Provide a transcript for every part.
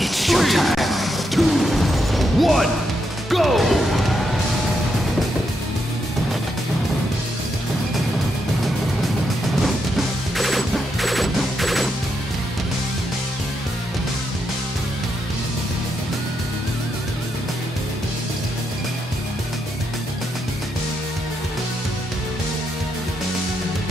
It's showtime. Two, one, go!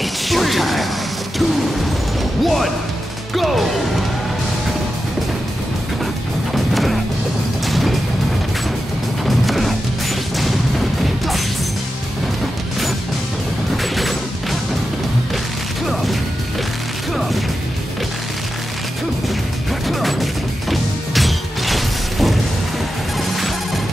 It's showtime. Two, one, go!